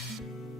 you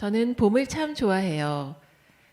저는 봄을 참 좋아해요.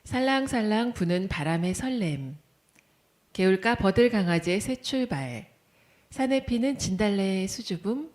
살랑살랑 부는 바람의 설렘. 개울가 버들 강아지의 새 출발. 산에 피는 진달래의 수줍음.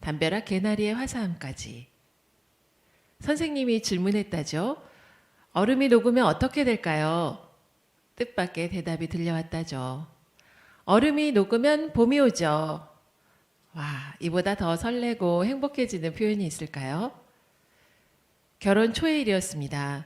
담벼락 개나리의 화사함까지. 선생님이 질문했다죠. 얼음이 녹으면 어떻게 될까요? 뜻밖의 대답이 들려왔다죠. 얼음이 녹으면 봄이 오죠. 와, 이보다 더 설레고 행복해지는 표현이 있을까요? 결혼 초일이었습니다.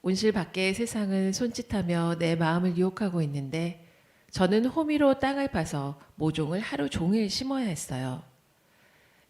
온실 밖의 세상은 손짓하며 내 마음을 유혹하고 있는데 저는 호미로 땅을 파서 모종을 하루 종일 심어야 했어요.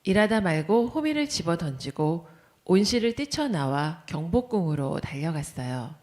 일하다 말고 호미를 집어 던지고 온실을 뛰쳐나와 경복궁으로 달려갔어요.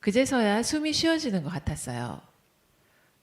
그제서야 숨이 쉬어지는 것 같았어요.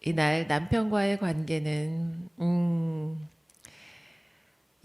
이날 남편과의 관계는 음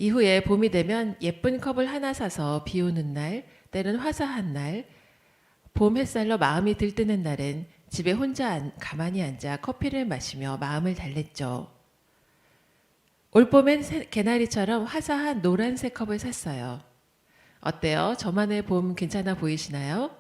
이후에 봄이 되면 예쁜 컵을 하나 사서 비 오는 날, 때는 화사한 날, 봄 햇살로 마음이 들뜨는 날엔 집에 혼자 안- 가만히 앉아 커피를 마시며 마음을 달랬죠. 올봄엔 새- 개나리처럼 화사한 노란색 컵을 샀어요. 어때요? 저만의 봄 괜찮아 보이시나요?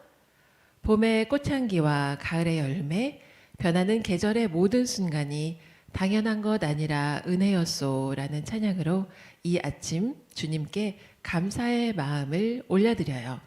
봄의 꽃향기와 가을의 열매, 변하는 계절의 모든 순간이 당연한 것 아니라 은혜였소라는 찬양으로 이 아침 주님께 감사의 마음을 올려드려요.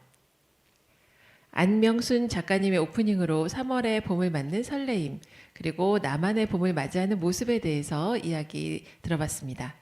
안명순 작가님의 오프닝으로 3월의 봄을 맞는 설레임 그리고 나만의 봄을 맞이하는 모습에 대해서 이야기 들어봤습니다.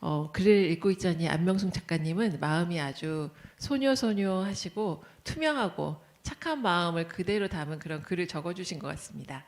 어, 글을 읽고 있자니 안명순 작가님은 마음이 아주 소녀소녀 하시고 투명하고 착한 마음을 그대로 담은 그런 글을 적어주신 것 같습니다.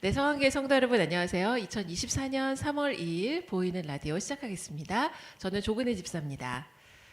네, 성한계 성도 여러분 안녕하세요. 2024년 3월 2일 보이는 라디오 시작하겠습니다. 저는 조근혜 집사입니다.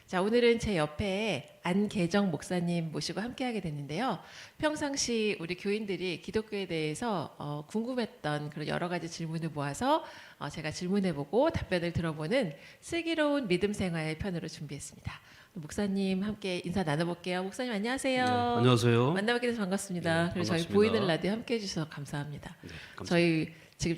자, 오늘은 제 옆에 안계정 목사님 모시고 함께하게 됐는데요. 평상시 우리 교인들이 기독교에 대해서 어, 궁금했던 그런 여러 가지 질문을 모아서 어, 제가 질문해보고 답변을 들어보는 슬기로운 믿음 생활 편으로 준비했습니다. 목사님 함께 인사 나눠볼게요. 목사님 안녕하세요. 네, 안녕하세요. 만나뵙게 돼서 반갑습니다. 네, 그리고 저희 반갑습니다. 보이는 라디오 함께 해 주셔서 감사합니다. 네, 감사합니다. 저희 지금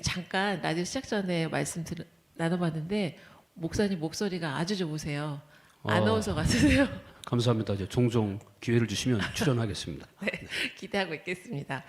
잠깐 라디오 시작 전에 말씀 들, 나눠봤는데 목사님 목소리가 아주 좋으세요. 어. 아나운서 같으세요. 감사합니다. 이제 종종 기회를 주시면 출연하겠습니다. 기대하고 있겠습니다.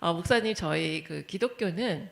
어, 목사님 저희 그 기독교는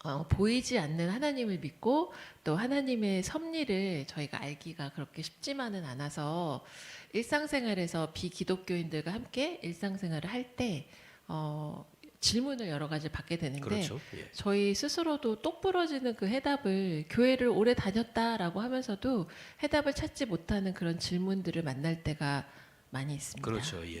어, 보이지 않는 하나님을 믿고 또 하나님의 섭리를 저희가 알기가 그렇게 쉽지만은 않아서 일상생활에서 비기독교인들과 함께 일상생활을 할때 어, 질문을 여러 가지 받게 되는데 그렇죠. 예. 저희 스스로도 똑부러지는 그 해답을 교회를 오래 다녔다라고 하면서도 해답을 찾지 못하는 그런 질문들을 만날 때가 많이 있습니다. 그렇죠. 예.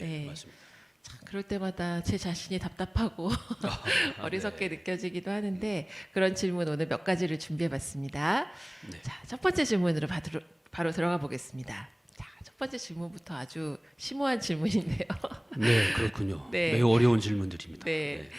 네. 맞습니다. 참 그럴 때마다 제 자신이 답답하고 아, 어리석게 느껴지기도 하는데 그런 질문 오늘 몇 가지를 준비해봤습니다. 네. 자, 첫 번째 질문으로 바로, 바로 들어가 보겠습니다. 자, 첫 번째 질문부터 아주 심오한 질문인데요. 네, 그렇군요. 네. 매우 어려운 질문들입니다. 네.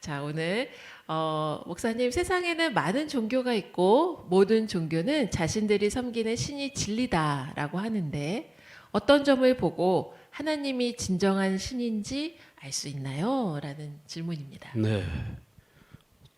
자, 오늘 어, 목사님 세상에는 많은 종교가 있고 모든 종교는 자신들이 섬기는 신이 진리다라고 하는데 어떤 점을 보고 하나님이 진정한 신인지 알 수 있나요? 라는 질문입니다. 네.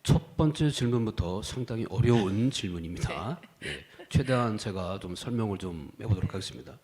첫 번째 질문부터 상당히 어려운 질문입니다. 네. 최대한 제가 좀 설명을 좀 해보도록 하겠습니다.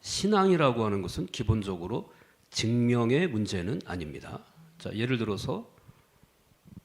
신앙이라고 하는 것은 기본적으로 증명의 문제는 아닙니다. 자, 예를 들어서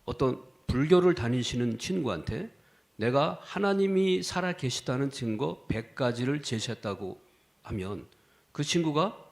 어떤 불교를 다니시는 친구한테 내가 하나님이 살아 계시다는 증거 100가지를 제시했다고 하면 그 친구가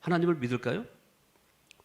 하나님을 믿을까요?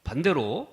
반대로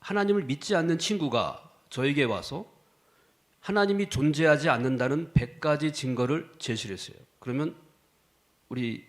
하나님을 믿지 않는 친구가 저에게 와서 하나님이 존재하지 않는다는 100가지 증거를 제시를 했어요. 그러면 우리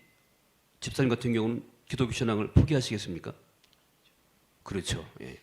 집사님 같은 경우는 기독교 신앙을 포기하시겠습니까? 그렇죠. 예.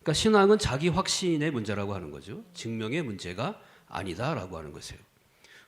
그러니까 신앙은 자기 확신의 문제라고 하는 거죠. 증명의 문제가 아니다라고 하는 것이에요.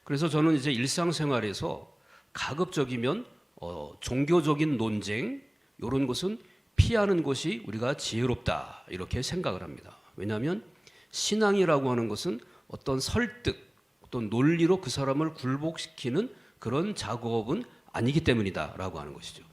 그래서 저는 이제 일상생활에서 가급적이면 어, 종교적인 논쟁 이런 것은 피하는 것이 우리가 지혜롭다 이렇게 생각을 합니다. 왜냐하면 신앙이라고 하는 것은 어떤 설득, 어떤 논리로 그 사람을 굴복시키는 그런 작업은 아니기 때문이다라고 하는 것이죠.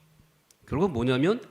결국 뭐냐면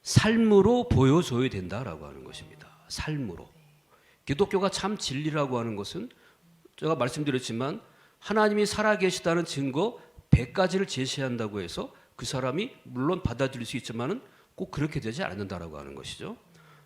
삶으로 보여줘야 된다라고 하는 것입니다. 삶으로. 기독교가 참 진리라고 하는 것은 제가 말씀드렸지만 하나님이 살아계시다는 증거 100가지를 제시한다고 해서 그 사람이 물론 받아들일 수 있지만은 꼭 그렇게 되지 않는다라고 하는 것이죠.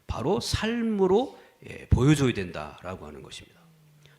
바로 삶으로 예, 보여줘야 된다라고 하는 것입니다.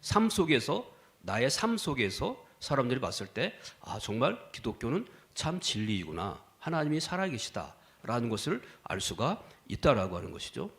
삶 속에서 나의 삶 속에서 사람들이 봤을 때 아 정말 기독교는 참 진리이구나 하나님이 살아계시다라는 것을 알 수가 있다라고 하는 것이죠.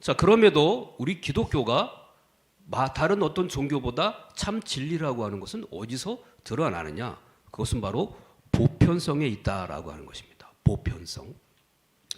자 그럼에도 우리 기독교가 마- 다른 어떤 종교보다 참 진리라고 하는 것은 어디서 드러나느냐? 그것은 바로 보편성에 있다라고 하는 것입니다. 보편성.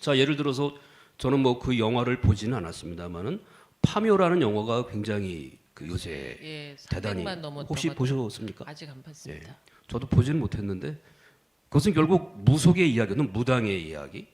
자 예를 들어서 저는 뭐 그 영화를 보지는 않았습니다만은 파묘라는 영화가 굉장히 그 요새 예, 대단히 300만 넘었다고 혹시. 보셨습니까? 아직 안 봤습니다. 저도 보지는 못했는데 그것은 결국 무속의 이야기는 무당의 이야기.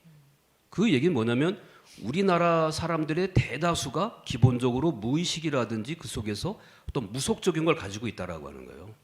그 얘기는 뭐냐면 우리나라 사람들의 대다수가 기본적으로 무의식이라든지 그 속에서 어떤 무속적인 걸 가지고 있다라고 하는 거예요.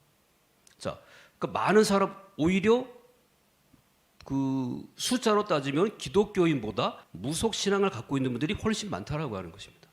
자, 그 많은 사람 오히려 그 숫자로 따지면 기독교인보다 무속 신앙을 갖고 있는 분들이 훨씬 많다라고 하는 것입니다.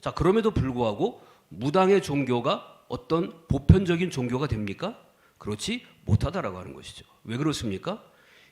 자, 그럼에도 불구하고 무당의 종교가 어떤 보편적인 종교가 됩니까? 그렇지 못하다라고 하는 것이죠. 왜 그렇습니까?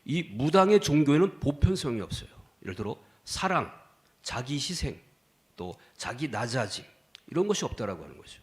이 무당의 종교에는 보편성이 없어요. 예를 들어 사랑, 자기 희생, 또 자기 낮아짐 이런 것이 없다라고 하는 거죠.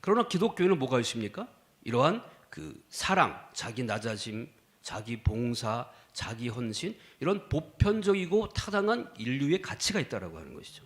그러나 기독교에는 뭐가 있습니까? 이러한 그 사랑, 자기 낮아짐, 자기 봉사, 자기 헌신 이런 보편적이고 타당한 인류의 가치가 있다라고 하는 것이죠.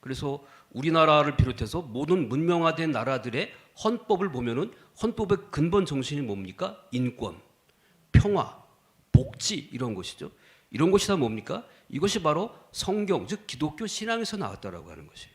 그래서 우리나라를 비롯해서 모든 문명화된 나라들의 헌법을 보면은 헌법의 근본 정신이 뭡니까? 인권, 평화, 복지 이런 것이죠. 이런 것이 다 뭡니까? 이것이 바로 성경 즉 기독교 신앙에서 나왔다라고 하는 것이에요.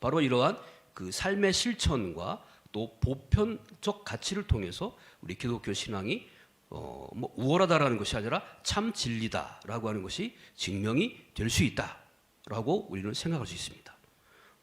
바로 이러한 그 삶의 실천과 또 보편적 가치를 통해서 우리 기독교 신앙이 어 뭐 우월하다라는 것이 아니라 참 진리다라고 하는 것이 증명이 될 수 있다라고 우리는 생각할 수 있습니다.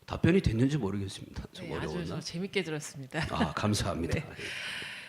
답변이 됐는지 모르겠습니다. 좀 네, 아주 재밌게 들었습니다. 아 감사합니다. 네.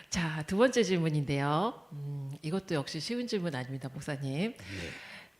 자, 두 번째 질문인데요. 음, 이것도 역시 쉬운 질문 아닙니다, 목사님. 네.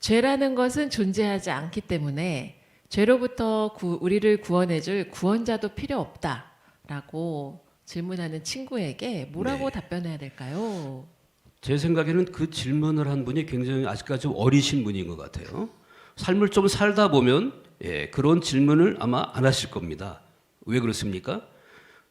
죄라는 것은 존재하지 않기 때문에 죄로부터 구- 우리를 구원해줄 구원자도 필요 없다 라고 질문하는 친구에게 뭐라고 네. 답변해야 될까요? 제 생각에는 그 질문을 한 분이 굉장히 아직까지 좀 어리신 분인 것 같아요. 삶을 좀 살다 보면 예, 그런 질문을 아마 안 하실 겁니다. 왜 그렇습니까?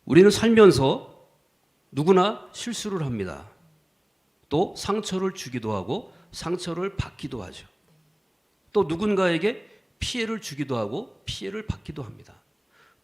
우리는 살면서 누구나 실수를 합니다. 또 상처를 주기도 하고 상처를 받기도 하죠. 또 누군가에게 피해를 주기도 하고 피해를 받기도 합니다.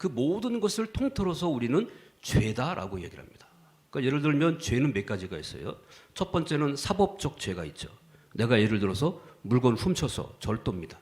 그 모든 것을 통틀어서 우리는 죄다라고 얘기를 합니다. 그러니까 예를 들면 죄는 몇 가지가 있어요. 첫 번째는 사법적 죄가 있죠. 내가 예를 들어서 물건 훔쳐서 절도입니다.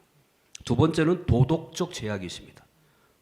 두 번째는 도덕적 죄악이 있습니다.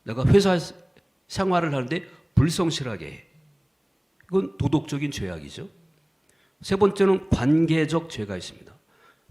내가 회사 생활을 하는데 불성실하게 해. 이건 도덕적인 죄악이죠. 세 번째는 관계적 죄가 있습니다.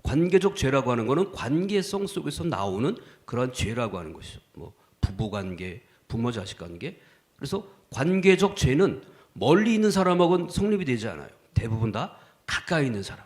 관계적 죄라고 하는 것은 관계성 속에서 나오는 그런 죄라고 하는 것이죠. 뭐 부부 관계, 부모 자식 관계. 그래서 관계적 죄는 멀리 있는 사람하고는 성립이 되지 않아요. 대부분 다 가까이 있는 사람.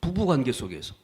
부부 관계 속에서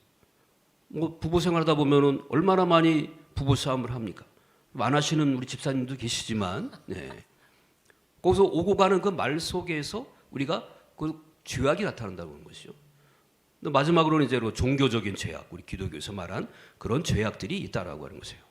뭐 부부 생활하다 보면은 얼마나 많이 부부 싸움을 합니까? 안 하시는 우리 집사님도 계시지만, 네. 거기서 오고 가는 그 말 속에서 우리가 그 죄악이 나타난다는 것이죠. 근데 마지막으로는 이제 그 종교적인 죄악, 우리 기독교에서 말한 그런 죄악들이 있다라고 하는 것이에요.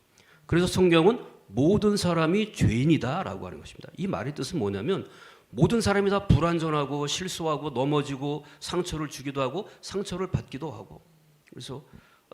그래서 성경은 모든 사람이 죄인이다라고 하는 것입니다. 이 말의 뜻은 뭐냐면 모든 사람이 다 불완전하고 실수하고 넘어지고 상처를 주기도 하고 상처를 받기도 하고 그래서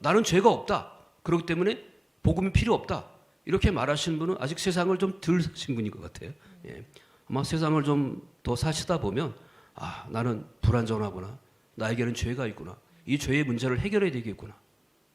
나는 죄가 없다. 그렇기 때문에 복음이 필요 없다. 이렇게 말하시는 분은 아직 세상을 좀 덜 사신 분인 것 같아요. 예. 아마 세상을 좀 더 사시다 보면 아 나는 불완전하구나. 나에게는 죄가 있구나. 이 죄의 문제를 해결해야 되겠구나.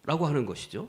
라고 하는 것이죠.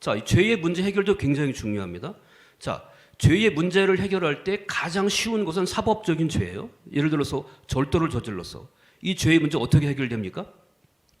자, 이 죄의 문제 해결도 굉장히 중요합니다. 자, 죄의 문제를 해결할 때 가장 쉬운 것은 사법적인 죄예요. 예를 들어서 절도를 저질렀어. 이 죄의 문제 어떻게 해결됩니까?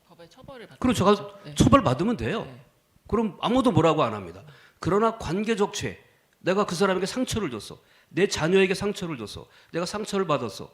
법의 처벌을 받는 그렇죠. 가서 네. 처벌 받으면 돼요. 네. 그럼 아무도 뭐라고 안 합니다. 그러나 관계적 죄, 내가 그 사람에게 상처를 줬어, 내 자녀에게 상처를 줬어, 내가 상처를 받았어,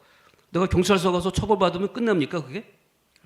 내가 경찰서 가서 처벌받으면 끝납니까 그게?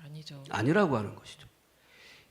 아니죠. 아니라고 하는 것이죠.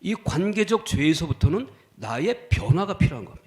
이 관계적 죄에서부터는 나의 변화가 필요한 겁니다.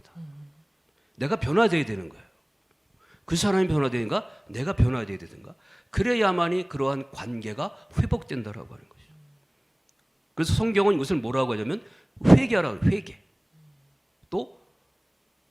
내가 변화돼야 되는 거예요. 그 사람이 변화되는가? 내가 변화돼야 되든가. 그래야만이 그러한 관계가 회복된다라고 하는 것이죠. 그래서 성경은 이것을 뭐라고 하냐면 회개하라고 해요, 회개. 또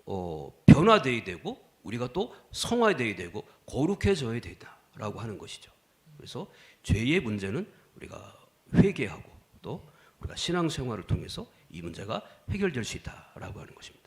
어, 변화돼야 되고 우리가 또 성화돼야 되고 거룩해져야 된다라고 하는 것이죠. 그래서 죄의 문제는 우리가 회개하고 또 우리가 신앙생활을 통해서 이 문제가 해결될 수 있다라고 하는 것입니다.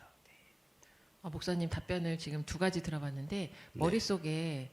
아, 목사님 답변을 지금 두 가지 들어봤는데 네. 머릿속에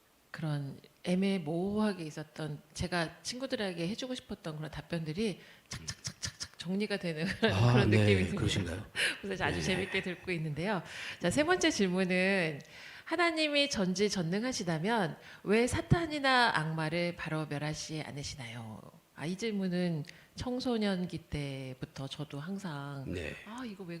그런 애매모호하게 있었던 제가 친구들에게 해주고 싶었던 그런 답변들이 착착착착착 정리가 되는 그런 느낌이 듭니다. 아, 그러신가요? 그래서 아주 네. 재밌게 듣고 있는데요. 자, 세 번째 질문은 하나님이 전지전능하시다면 왜 사탄이나 악마를 바로 멸하지 않으시나요? 아, 이 질문은 청소년기 때부터 저도 항상 네. 아, 이거 왜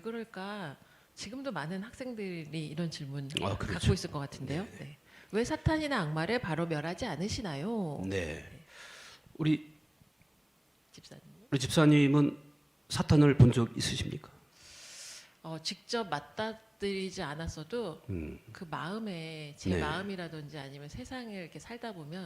그럴까? 지금도 많은 학생들이 이런 질문 아, 그렇죠. 갖고 있을 것 같은데요. 네. 왜 사탄이나 악마를 바로 멸하지 않으시나요? 네. 우리 집사님. 우리 집사님은 사탄을 본 적 있으십니까? 어, 직접 맞닥뜨리지 않았어도 음. 그 마음에 제 네. 마음이라든지 아니면 세상을 이렇게 살다 보면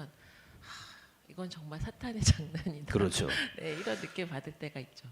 하, 이건 정말 사탄의 장난이다. 그렇죠. 네, 이런 느낌 받을 때가 있죠.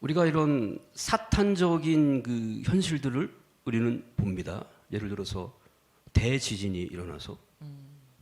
우리가 이런 사탄적인 그 현실들을 우리는 봅니다. 예를 들어서 대지진이 일어나서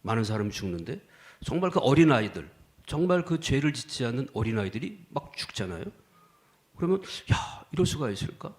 많은 사람이 죽는데 정말 그 어린 아이들, 정말 그 죄를 짓지 않는 어린 아이들이 막 죽잖아요. 그러면 야 이럴 수가 있을까?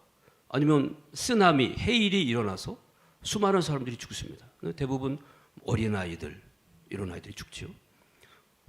아니면 쓰나미, 해일이 일어나서 수많은 사람들이 죽습니다. 대부분 어린 아이들 이런 아이들이 죽지요.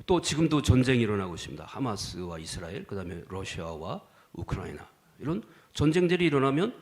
또 지금도 전쟁이 일어나고 있습니다. 하마스와 이스라엘, 그다음에 러시아와 우크라이나 이런 전쟁들이 일어나면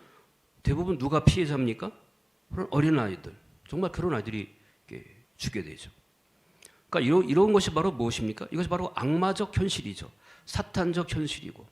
대부분 누가 피해자입니까? 그런 어린 아이들, 정말 그런 아이들이 죽게 되죠. 그러니까 이런, 이런 것이 바로 무엇입니까? 이것이 바로 악마적 현실이죠. 사탄적 현실이고.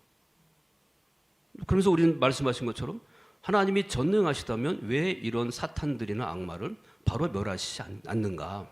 그래서 우리는 말씀하신 것처럼 하나님이 전능하시다면 왜 이런 사탄들이나 악마를 바로 멸하시지 않- 않는가?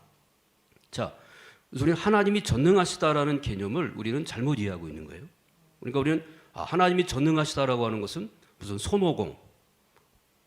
자, 우리는 하나님이 전능하시다라는 개념을 우리는 잘못 이해하고 있는 거예요. 그러니까 우리는 아, 하나님이 전능하시다라고 하는 것은 무슨 손오공,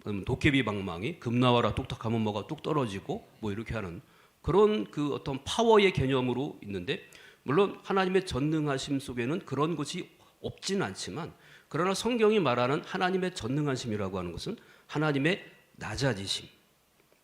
음, 도깨비 방망이, 금나와라 뚝딱하면 뭐가 뚝 떨어지고 뭐 이렇게 하는 그런 그 어떤 파워의 개념으로 있는데 물론 하나님의 전능하심 속에는 그런 것이 없진 않지만 그러나 성경이 말하는 하나님의 전능하심이라고 하는 것은 하나님의 낮아지심,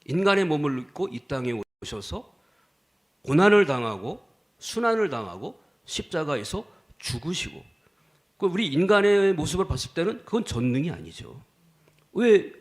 인간의 몸을 입고 이 땅에 오셔서 고난을 당하고 순환을 당하고 십자가에서 죽으시고 그 우리 인간의 모습을 봤을 때는 그건 전능이 아니죠. 왜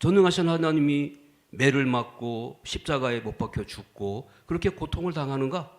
전능하신 하나님이 매를 맞고 십자가에 못 박혀 죽고 그렇게 고통을 당하는가?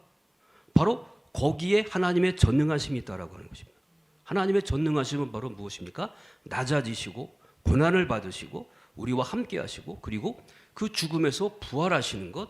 바로 거기에 하나님의 전능하심이 있다라고 하는 것입니다. 하나님의 전능하심은 바로 무엇입니까? 낮아지시고 고난을 받으시고 우리와 함께 하시고 그리고 그 죽음에서 부활하시는 것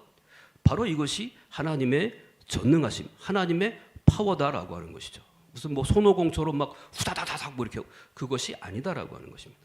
바로 이것이 하나님의 전능하심, 하나님의 파워다라고 하는 것이죠. 무슨 뭐 손오공처럼 막 후다다다닥 뭐 이렇게 그것이 아니다라고 하는 것입니다.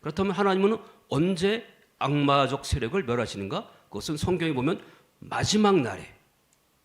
그렇다면 하나님은 언제 악마적 세력을 멸하시는가? 그것은 성경에 보면 마지막 날에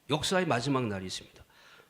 역사의 마지막 날이 있습니다.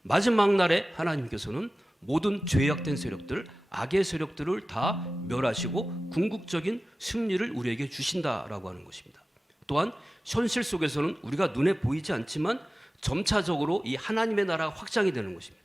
마지막 날에 하나님께서는 모든 죄악된 세력들, 악의 세력들을 다 멸하시고 궁극적인 승리를 우리에게 주신다라고 하는 것입니다. 또한 현실 속에서는 우리가 눈에 보이지 않지만 점차적으로 이 하나님의 나라가 확장이 되는 것입니다.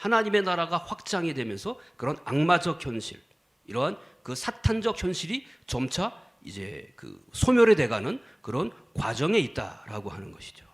하나님의 나라가 확장이 되면서 그런 악마적 현실, 이러한 그 사탄적 현실이 점차 이제 그 소멸이 돼가는 그런 과정에 있다라고 하는 것이죠.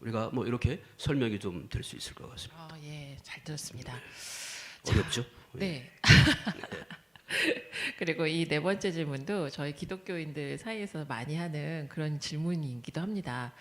우리가 뭐 이렇게 설명이 좀 될 수 있을 것 같습니다. 아, 예, 잘 들었습니다. 어렵죠? 네. 그리고 이 네 번째 질문도 저희 기독교인들 사이에서 많이 하는 그런 질문이기도 합니다.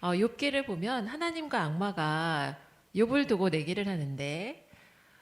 어, 욥기를 보면 하나님과 악마가 욥을 두고 내기를 하는데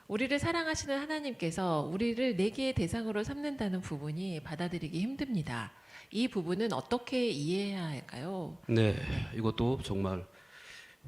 우리를 사랑하시는 하나님께서 우리를 내 개의 대상으로 삼는다는 부분이 받아들이기 힘듭니다. 이 부분은 어떻게 이해해야 할까요? 네, 이것도 정말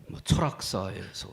뭐 철학사에서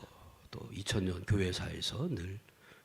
또 2000년 교회사에서 늘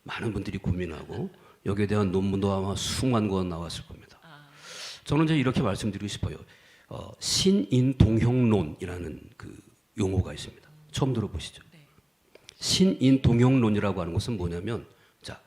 많은 분들이 고민하고 여기에 대한 논문도 아마 수만 권 나왔을 겁니다. 저는 이제 이렇게 말씀드리고 싶어요. 어, 신인동형론이라는 그 용어가 있습니다. 처음 들어보시죠? 신인동형론이라고 하는 것은 뭐냐면, 자,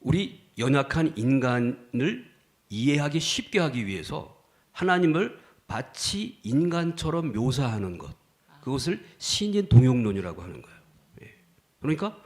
우리 연약한 인간을 이해하기 쉽게 하기 위해서 하나님을 마치 인간처럼 묘사하는 것, 그것을 신인동형론이라고 하는 거예요. 예. 그러니까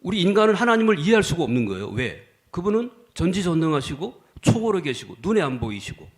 우리 인간은 하나님을 이해할 수가 없는 거예요. 왜? 그분은 전지전능하시고 초월해 계시고 눈에 안 보이시고.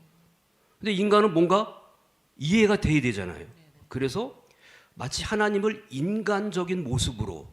근데 인간은 뭔가 이해가 돼야 되잖아요. 그래서 마치 하나님을 인간적인 모습으로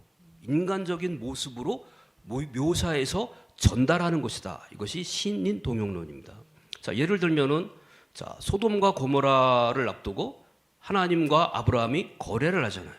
인간적인 모습으로 모- 묘사해서 전달하는 것이다. 이것이 신인 동용론입니다. 자, 예를 들면은 자, 소돔과 고모라를 앞두고 하나님과 아브라함이 거래를 하잖아요.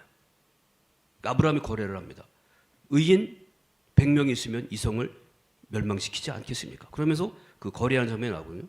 아브라함이 거래를 합니다. 의인 100명이 있으면 이성을 멸망시키지 않겠습니까? 그러면서 그 거래하는 장면이 나오거든요.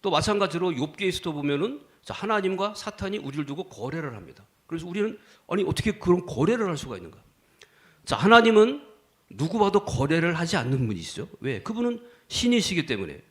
또 마찬가지로 욥기에서도 보면은 자, 하나님과 사탄이 우리를 두고 거래를 합니다. 그래서 우리는 아니 어떻게 그런 거래를 할 수가 있는가? 자, 하나님은 누구 봐도 거래를 하지 않는 분이시죠. 왜? 그분은 신이시기 때문에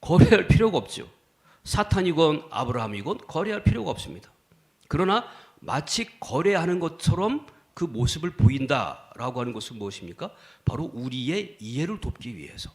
거래할 필요가 없죠. 사탄이건 아브라함이건 거래할 필요가 없습니다. 그러나 마치 거래하는 것처럼 그 모습을 보인다라고 하는 것은 무엇입니까? 바로 우리의 이해를 돕기 위해서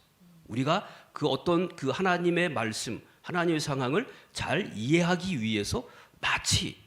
우리가 그 어떤 그 하나님의 말씀, 하나님의 상황을 잘 이해하기 위해서 마치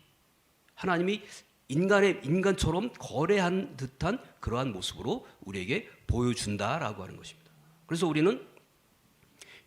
하나님이 인간의 인간처럼 거래한 듯한 그러한 모습으로 우리에게 보여준다라고 하는 것입니다. 그래서 우리는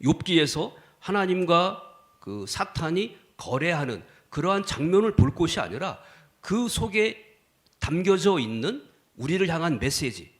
욥기에서 하나님과 그 사탄이 거래하는 그러한 장면을 볼 것이 아니라 그 속에 담겨져 있는 우리를 향한 메시지,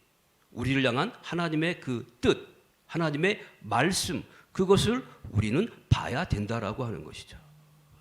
우리를 향한 하나님의 그 뜻, 하나님의 말씀, 그것을 우리는 봐야 된다라고 하는 것이죠.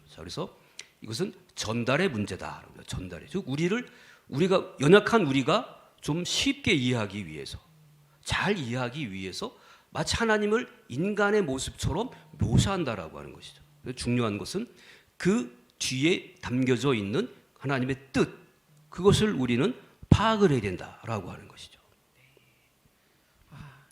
자, 그래서 이것은 전달의 문제다. 전달의 즉 우리를 우리가 연약한 우리가 좀 쉽게 이해하기 위해서 잘 이해하기 위해서 마치 하나님을 인간의 모습처럼 묘사한다라고 하는 것이죠. 중요한 것은 그 뒤에 담겨져 있는 하나님의 뜻 그것을 우리는 파악을 해야 된다라고 하는 것이죠.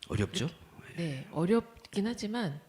어렵죠? 네, 어렵긴 하지만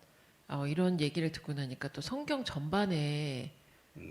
어, 이런 얘기를 듣고 나니까 또 성경 전반에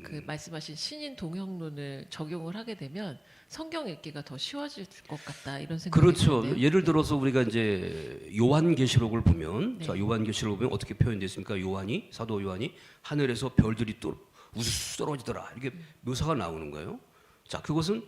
그 말씀하신 신인 동형론을 적용을 하게 되면 성경 읽기가 더 쉬워질 것 같다 이런 생각이 그렇죠. 드는데요. 예를 들어서 우리가 이제 요한계시록을 보면 네. 자 요한계시록을 보면 어떻게 표현됐습니까? 요한이 사도 요한이 하늘에서 별들이 또 우수수 떨어지더라 이렇게 묘사가 나오는 거예요. 자 그것은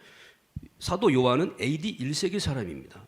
사도 요한은 AD 1세기 사람입니다.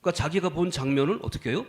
그러니까 자기가 본 장면을 어떻게 해요?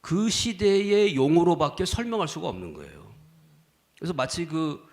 그 시대의 용어로밖에 설명할 수가 없는 거예요. 그래서 마치 그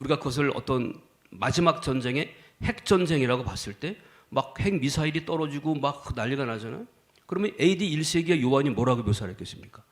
우리가 그것을 어떤 마지막 전쟁의 핵 전쟁이라고 봤을 때 막 핵 미사일이 떨어지고 막 난리가 나잖아요. 그러면 AD 1세기의 요한이 뭐라고 묘사를 했겠습니까?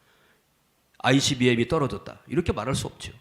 ICBM이 떨어졌다. 이렇게 말할 수 없죠.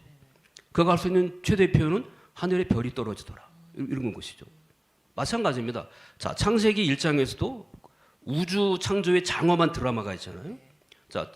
그가 할 수 있는 최대 표현은 하늘에 별이 떨어지더라. 이런 것이죠. 마찬가지입니다. 자, 창세기 1장에서도 우주 창조의 장엄한 드라마가 있잖아요. 자,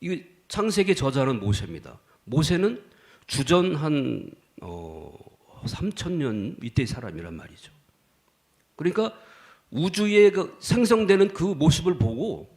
이 창세기 저자는 모세입니다. 모세는 주전 한 어, 3천 년 이때의 사람이란 말이죠. 그러니까 우주의 그 생성되는 그 모습을 보고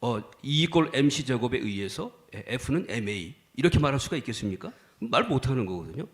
어, E 이꼴 MC 제곱에 의해서 F는 MA 이렇게 말할 수가 있겠습니까? 말 못하는 거거든요.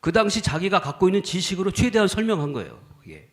그 당시 자기가 갖고 있는 지식으로 최대한 설명한 거예요. 그게.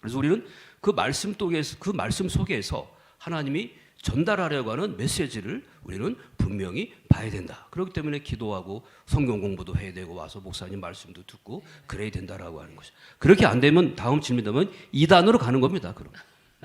그래서 우리는 그 말씀 속에서 그 말씀 속에서 하나님이 전달하려고 하는 메시지를 우리는 분명히 봐야 된다. 그렇기 때문에 기도하고 성경 공부도 해야 되고 와서 목사님 말씀도 듣고 그래야 된다라고 하는 것이. 그렇게 안 되면 다음 질문이면 이단으로 가는 겁니다. 그럼.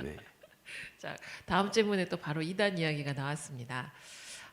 네. 자, 다음 질문에 또 바로 이단 이야기가 나왔습니다.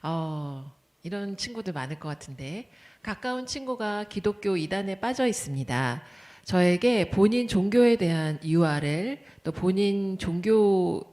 어, 이런 친구들 많을 것 같은데 가까운 친구가 기독교 이단에 빠져 있습니다. 저에게 본인 종교에 대한 URL 또 본인 종교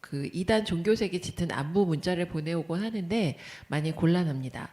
그 이단 종교색이 짙은 안부 문자를 보내오곤 하는데 많이 곤란합니다.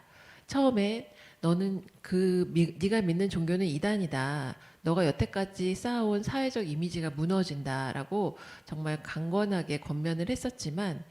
처음에 너는 그 미- 네가 믿는 종교는 이단이다. 너가 여태까지 쌓아온 사회적 이미지가 무너진다라고 정말 강건하게 권면을 했었지만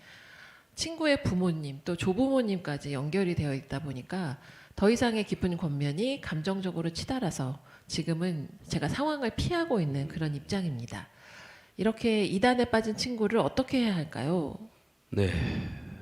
친구의 부모님 또 조부모님까지 연결이 되어 있다 보니까 더 이상의 깊은 권면이 감정적으로 치달아서 지금은 제가 상황을 피하고 있는 그런 입장입니다. 이렇게 이단에 빠진 친구를 어떻게 해야 할까요? 네,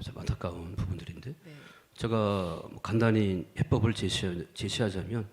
좀 안타까운 부분들인데 네. 제가 뭐 간단히 해법을 제시하, 제시하자면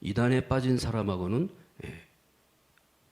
이단에 빠진 사람하고는 예,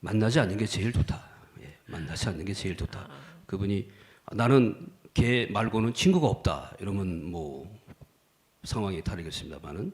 만나지 않는 게 제일 좋다. 예, 만나지 않는 게 제일 좋다. 그분이 아, 나는 걔 말고는 친구가 없다. 이러면 뭐 상황이 다르겠습니다만은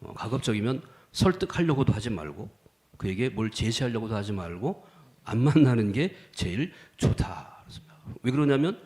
어, 가급적이면 설득하려고도 하지 말고 그에게 뭘 제시하려고도 하지 말고 안 만나는 게 제일 좋다. 왜 그러냐면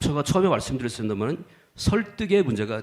제가 처음에 말씀드렸습니다만 설득의 문제가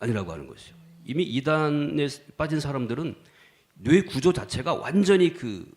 아니라고 하는 것이죠. 이미 이단에 빠진 사람들은 뇌 구조 자체가 완전히 그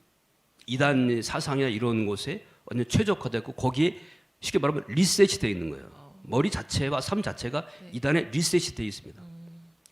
이단 사상이나 이런 곳에 완전 최적화됐고 거기에 쉽게 말하면 리셋이 되어 있는 거예요. 머리 자체와 삶 자체가 이단에 리셋이 되어 있습니다.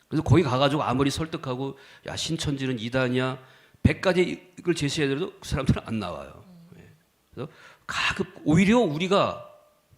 그래서 거기 가가지고 아무리 설득하고 야 신천지는 이단이야 백 가지 이걸 제시해드려도 그 사람들은 안 나와요. 예. 그래서 가급 오히려 우리가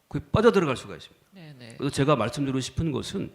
거기 빠져들어갈 수가 있습니다. 네, 네. 그래서 제가 말씀드리고 싶은 것은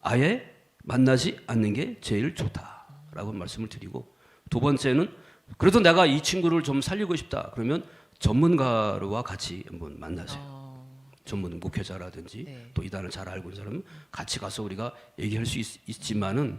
아예 만나지 않는 게 제일 좋다라고 말씀을 드리고 두 번째는 그래도 내가 이 친구를 좀 살리고 싶다 그러면 전문가와 같이 한번 만나세요. 어, 전문 목회자라든지 네. 또 이단을 잘 알고 있는 사람은 같이 가서 우리가 얘기할 수 있, 지만은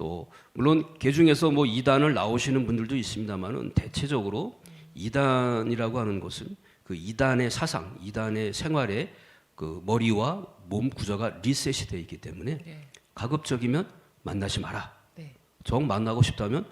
또 물론 개 중에서 뭐 이단을 나오시는 분들도 있습니다만은 대체적으로 이단이라고 하는 것은 그 이단의 사상, 이단의 생활의 그 머리와 몸 구조가 리셋이 되어 있기 때문에 네. 가급적이면 만나지 마라. 네. 정 만나고 싶다면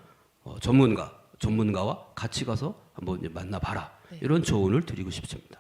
어, 전문가, 전문가와 같이 가서 한번 만나봐라. 네. 이런 조언을 드리고 싶습니다.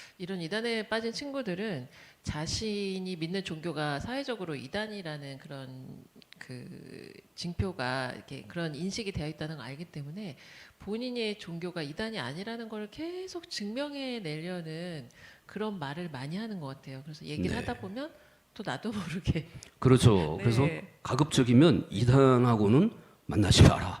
이런 이단에 빠진 친구들은 자신이 믿는 종교가 사회적으로 이단이라는 그런 그 징표가 이렇게 그런 인식이 되어 있다는 걸 알기 때문에 본인의 종교가 이단이 아니라는 걸 계속 증명해 내려는 그런 말을 많이 하는 것 같아요. 그래서 얘기를 네. 하다 보면 또 나도 모르게 그렇죠. 네. 그래서 가급적이면 이단하고는 만나지 마라.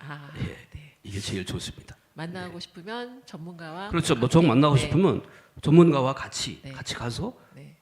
아, 예. 네. 이게 제일 좋습니다. 만나고 싶으면 전문가와 그렇죠. 뭐 정 만나고 네. 싶으면 전문가와 같이 네. 같이 가서 네.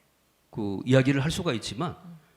그 이야기를 할 수가 있지만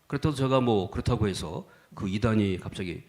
그렇다고 제가 뭐 그렇다고 해서 그 이단이 갑자기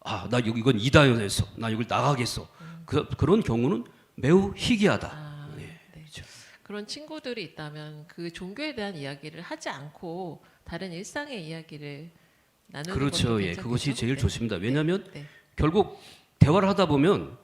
아 나 이건 이단이었어. 나 이걸 나가겠어. 그 그런 경우는 매우 희귀하다. 아, 예. 네. 그렇죠. 그런 친구들이 있다면 그 종교에 대한 이야기를 하지 않고 다른 일상의 이야기를 나누는 그렇죠. 예. 그것이 제일 네. 좋습니다. 왜냐하면 네. 결국 대화를 하다 보면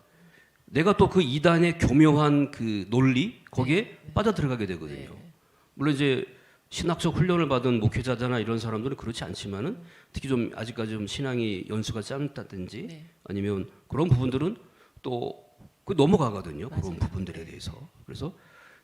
내가 또 그 이단의 교묘한 그 논리 거기에 빠져 들어가게 되거든요. 네. 물론 이제 신학적 훈련을 받은 목회자잖아 이런 사람들은 그렇지 않지만은 특히 좀 아직까지 좀 신앙이 연수가 짧다든지 네. 아니면 그런 부분들은 또 그 넘어가거든요. 그런 맞아요. 부분들에 대해서. 그래서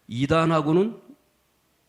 이단하고는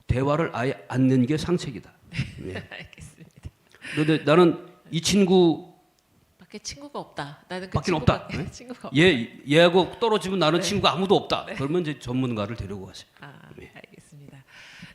대화를 아예 않는 게 상책이다. 네. 알겠습니다. 그런데 나는 이 친구 밖에 친구가 없다. 나는 그 밖엔 없다. 네? 친구가 없다. 얘 얘하고 떨어지면 나는 네. 친구가 아무도 없다. 그러면 이제 전문가를 데리고 가세요. 아, 네.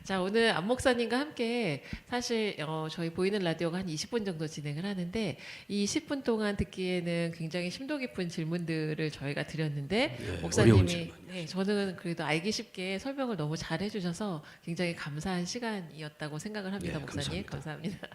자, 오늘 안 목사님과 함께 사실 어, 저희 보이는 라디오가 한 20분 정도 진행을 하는데 이 10분 동안 듣기에는 굉장히 심도 깊은 질문들을 저희가 드렸는데 네, 목사님이. 네, 저는 그래도 알기 쉽게 설명을 너무 잘 해주셔서 굉장히 감사한 시간이었다고 생각을 합니다, 네, 목사님. 감사합니다. 감사합니다.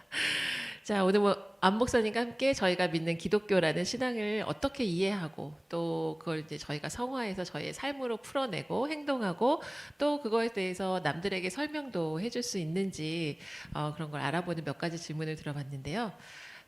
자, 오늘 뭐 안 목사님과 함께 저희가 믿는 기독교라는 신앙을 어떻게 이해하고 또 그걸 이제 저희가 성화해서 저희의 삶으로 풀어내고 행동하고 또 그거에 대해서 남들에게 설명도 해줄 수 있는지 어, 그런 걸 알아보는 몇 가지 질문을 들어봤는데요.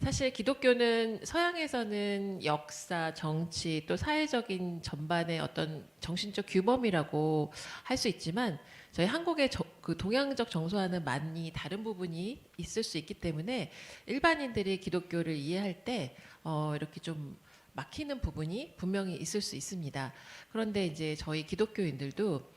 사실 기독교는 서양에서는 역사, 정치 또 사회적인 전반의 어떤 정신적 규범이라고 할 수 있지만 저희 한국의 저- 그 동양적 정서와는 많이 다른 부분이 있을 수 있기 때문에 일반인들이 기독교를 이해할 때 어, 이렇게 좀 막히는 부분이 분명히 있을 수 있습니다. 그런데 이제 저희 기독교인들도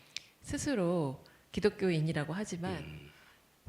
스스로 기독교인이라고 하지만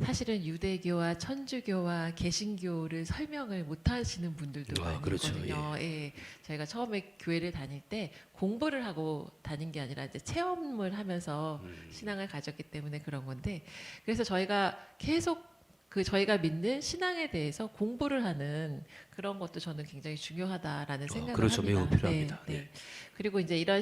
사실은 유대교와 천주교와 개신교를 설명을 못 하시는 분들도 아, 많이 그렇죠. 있거든요. 예. 저희가 처음에 교회를 다닐 때 공부를 하고 다닌 게 아니라 이제 체험을 하면서 음. 신앙을 가졌기 때문에 그런 건데 그래서 저희가 계속 그 저희가 믿는 신앙에 대해서 공부를 하는 그런 것도 저는 굉장히 중요하다라는 어, 생각을 그렇죠. 합니다. 매우 필요합니다. 네, 네. 네. 그리고 이제 이런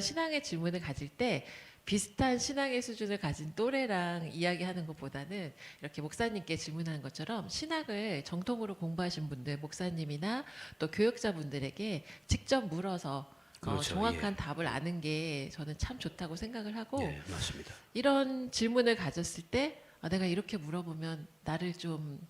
신앙의 질문을 가질 때 비슷한 신앙의 수준을 가진 또래랑 이야기하는 것보다는 이렇게 목사님께 질문하는 것처럼 신학을 정통으로 공부하신 분들, 목사님이나 또 교육자분들에게 직접 물어서 어, 그렇죠. 정확한 답을 아는 게 저는 참 좋다고 생각을 하고 예, 맞습니다. 이런 질문을 가졌을 때 아, 내가 이렇게 물어보면 나를 좀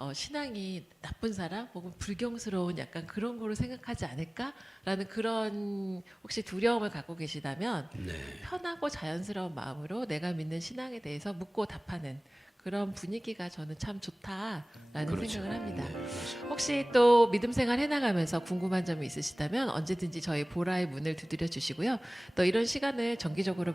어, 신앙이 나쁜 사람 혹은 불경스러운 약간 그런 거로 생각하지 않을까라는 그런 혹시 두려움을 갖고 계시다면 네. 편하고 자연스러운 마음으로 내가 믿는 신앙에 대해서 묻고 답하는 그런 분위기가 저는 참 좋다라는 그렇죠. 생각을 합니다. 네. 혹시 또 믿음 생활 해나가면서 궁금한 점이 있으시다면 언제든지 저희 보라의 문을 두드려 주시고요. 또 이런 시간을 정기적으로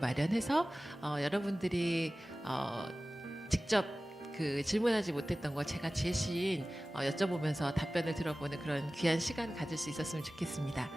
마련해서 어, 여러분들이 어, 직접 그 질문하지 못했던 거 제가 대신 어, 여쭤보면서 답변을 들어보는 그런 귀한 시간 가질 수 있었으면 좋겠습니다.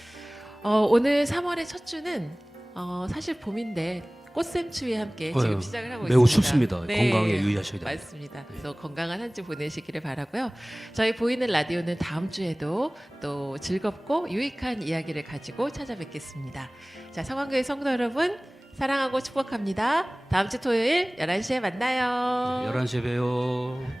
어, 오늘 3월의 첫 주는 어, 사실 봄인데 꽃샘추위에 함께 지금 어, 시작을 하고 매우 있습니다. 춥습니다. 네. 건강에 유의하셔야 됩니다. 맞습니다. 그래서 건강한 한 주 보내시기를 바라고요. 저희 보이는 라디오는 다음 주에도 또 즐겁고 유익한 이야기를 가지고 찾아뵙겠습니다. 자, 성황교회 성도 여러분 사랑하고 축복합니다. 다음 주 토요일 11시에 만나요. 11시에 봬요.